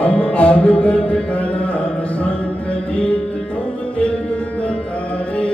ਹਮ ਅਵਗਤ ਕਰਾ ਅਸੰਖ ਨੇਤ ਤੁਮ ਨਿਰਗੁਣ ਤਾਰੇ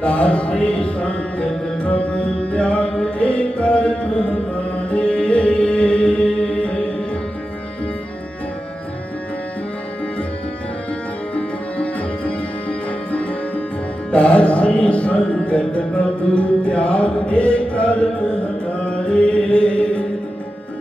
ਦਾਸੇ ਸੰਗਤ ਸੰਗਤ ਪ੍ਰਭੂ ਤਿਆਗ ਏ ਕਰਮ ਹਮਾਰੇ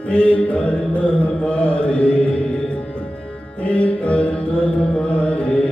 ਏ ਕਰਮ ਹਮਾਰੇ ਏ ਕਰਮ ਹਮਾਰੇ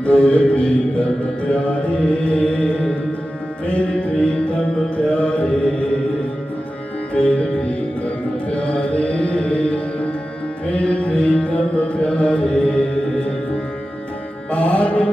ਮੇਰੇ ਪ੍ਰੀਤਮ ਪਿਆਰੇ, ਮੇਰੇ ਪ੍ਰੀਤਮ ਪਿਆਰੇ, ਮੇਰੇ ਪ੍ਰੀਤਮ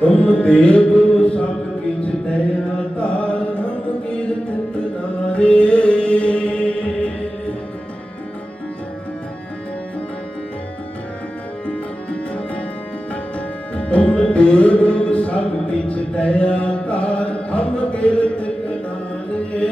ਤੁਮ ਦੇਵ ਸਭ ਕਿਛ ਦਇਆ ਤਾਰ ਕੀਰਤ ਨਾਰੇ। ਤੁਮ ਦੇਵ ਸਭ ਕਿਛ ਦਇਆ ਤਾਰ ਕੀਰਤ ਨਾਰੇ।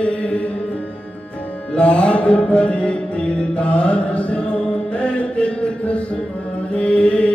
ਲਾਗ ਪਰੇ ਤੇਰ ਦਾਨ ਸਿਓ ਨੈ ਤਿਤ ਖਸਮਾਰੇ।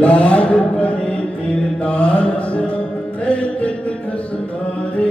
ਲਾਗ ਪਰੇ ਤੇਰ ਦਾਨ ਸਿਓ ਨੈ ਤਿਤ ਖਸਮਾਰੇ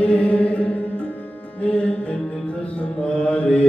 ਨੇ ਤਿਤ ਖਸਮਾਰੇ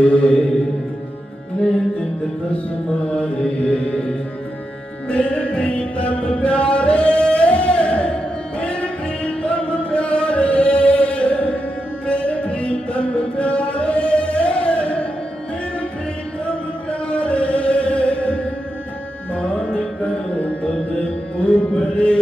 ਨੇ ਤਿਤ ਖਸਮਾਰੇ ਕਰੋ ਤਦ ਉਪਰੇ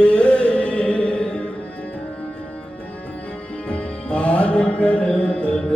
ਮਾਨ ਕਰੋ ਤਦ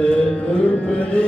ਉਪਰੇ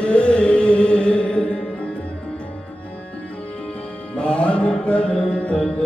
ਮਾਨ ਕਰੋ ਤਦ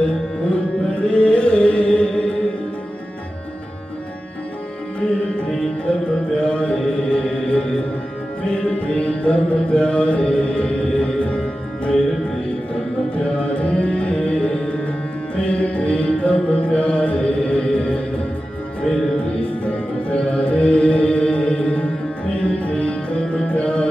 ਉਪਰੇ ਮੇਰੇ ਪ੍ਰੀਤਮ ਪਿਆਰੇ ਮੇਰੇ ਪ੍ਰੀਤਮ ਪਿਆਰੇ ਮੇਰੇ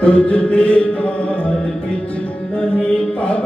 ਤੁਝ ਤੇ ਬਾਹਰ ਕਿਛ ਨਹੀਂ ਭਵ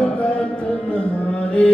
ਤਨਹਾਰੇ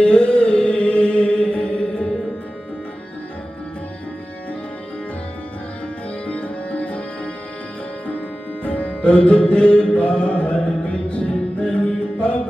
ਤੁਝ ਤੇ ਬਾਹਰ ਕਿਛ ਨਹੀਂ ਭਵ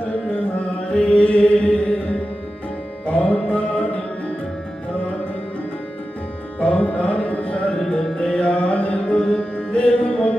ਤਨਹਾਰੇ